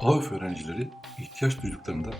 AÖF öğrencileri ihtiyaç duyduklarında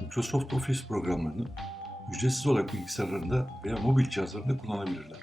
Microsoft Office programlarını ücretsiz olarak bilgisayarlarında veya mobil cihazlarında kullanabilirler.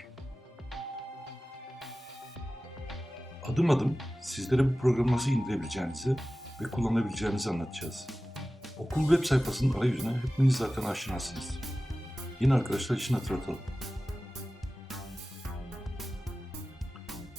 Adım adım sizlere bu programı nasıl indirebileceğinizi ve kullanabileceğinizi anlatacağız. Okul web sayfasının arayüzüne hepiniz zaten aşinasınız. Yine arkadaşlar için hatırlatalım.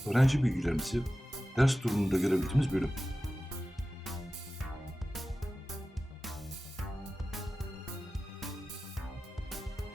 Öğrenci bilgilerimizi ders durumunda görebildiğimiz bölüm.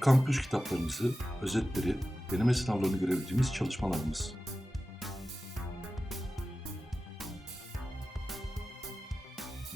Kampüs kitaplarımızı, özetleri, deneme sınavlarını görebildiğimiz çalışmalarımız.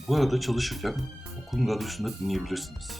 Bu arada çalışırken okulun radyosunda dinleyebilirsiniz.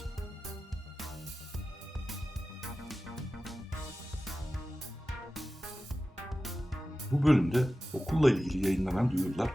Bu bölümde okulla ilgili yayınlanan duyurular,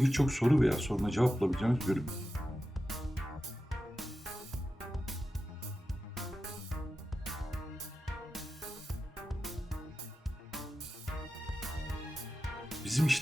birçok soru veya soruna cevap bulabileceğiniz bölüm.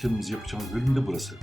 İşlemimizi yapacağımız bölüm de burası.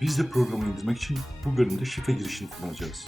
Biz de programı indirmek için bu bölümde şifre girişini kullanacağız.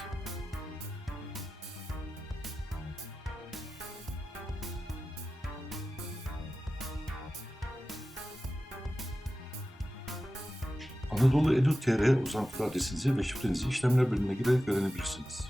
Anadolu Edu.tr uzantılı adresinizi ve şifrenizi işlemler bölümüne girerek öğrenebilirsiniz.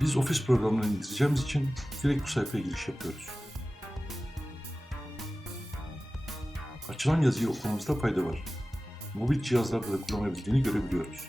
Biz Office programlarını indireceğimiz için direkt bu sayfaya giriş yapıyoruz. Açılan yazıyı okumamızda fayda var. Mobil cihazlarda da kullanabildiğini görebiliyoruz.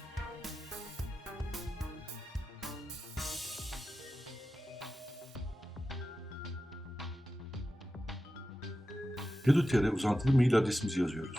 Edu.tr uzantılı mail adresimizi yazıyoruz.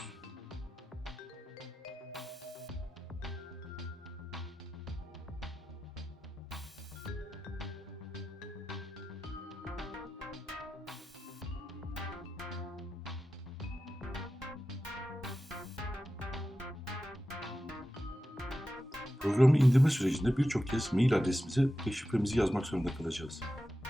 Programı indirme sürecinde birçok kez mail adresimizi ve şifremizi yazmak zorunda kalacağız.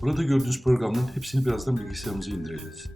Burada gördüğünüz programların hepsini birazdan bilgisayarımıza indireceğiz.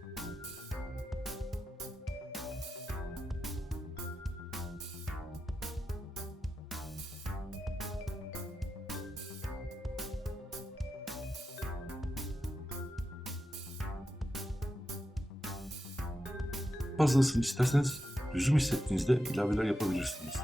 Fazlasını isterseniz lüzum hissettiğinizde ilaveler yapabilirsiniz.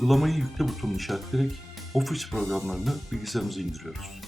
Uygulamayı yükle butonunu işaretleyerek Office programlarını bilgisayarımıza indiriyoruz.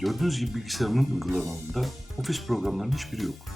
Gördüğünüz gibi bilgisayarımın uygulamalarında Office programlarının hiçbiri yok.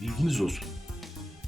Bilginiz olsun.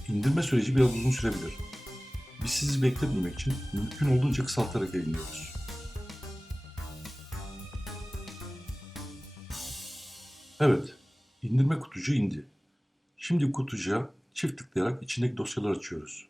İndirme süreci biraz uzun sürebilir. Biz sizi beklememek için mümkün olduğunca kısaltarak yayınlıyoruz. Evet, indirme kutucuğu indi. Şimdi kutucuğa çift tıklayarak içindeki dosyaları açıyoruz.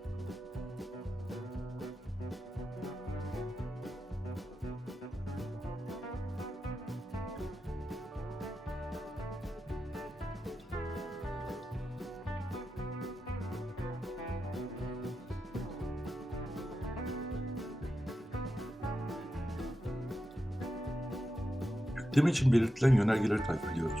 Yükleme için belirtilen yönergeleri takip ediyoruz.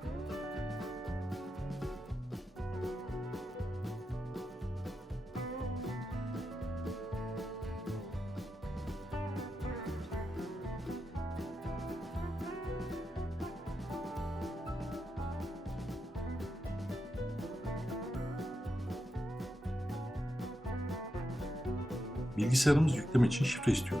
Bilgisayarımız yükleme için şifre istiyor.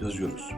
Yazıyoruz.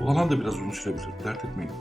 Bu alan da biraz uzun sürebilir. Dert etmeyin.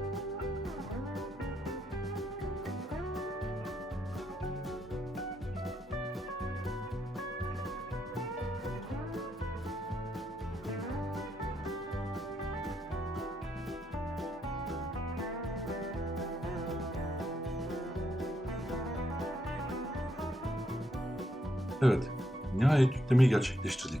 Evet, nihayet yüklemeyi gerçekleştirdik.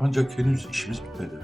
Ancak henüz işimiz bitmedi.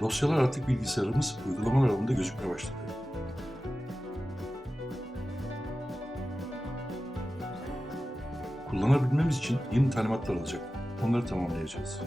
Dosyalar artık bilgisayarımız uygulamalar alanında gözükmeye başladı. Kullanabilmemiz için yeni talimatlar alacak. Onları tamamlayacağız.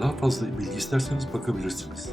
Daha fazla bilgi isterseniz bakabilirsiniz.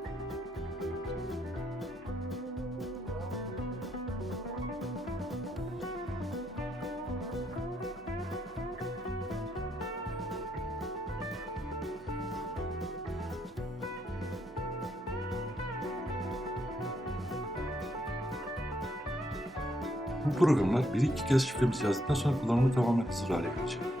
Bu programlar bir iki kez şifremizi yazdıktan sonra kullanımı tamamen hazır hale gelecek.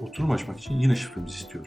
Oturum açmak için yine şifremizi istiyor.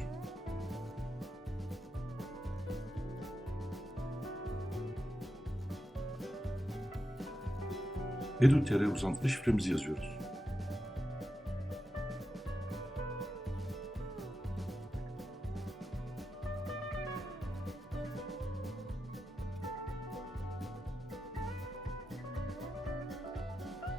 edu.tr uzantılı şifremizi yazıyoruz.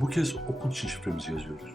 Bu kez okul için şifremizi yazıyoruz.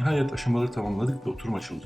Nihayet aşamaları tamamladık ve oturum açıldı.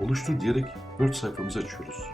Oluştur diyerek Word sayfamızı açıyoruz.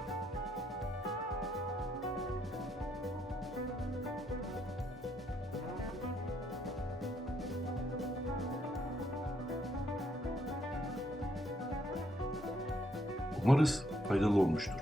Umarız faydalı olmuştur.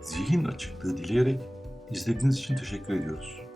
Zihin açıklığı dileyerek izlediğiniz için teşekkür ediyoruz.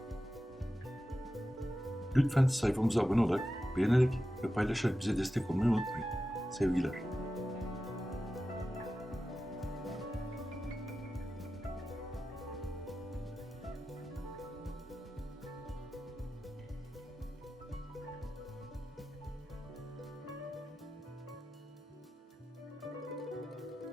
Lütfen sayfamıza abone olarak, beğenerek ve paylaşarak bize destek olmayı unutmayın. Sevgiler.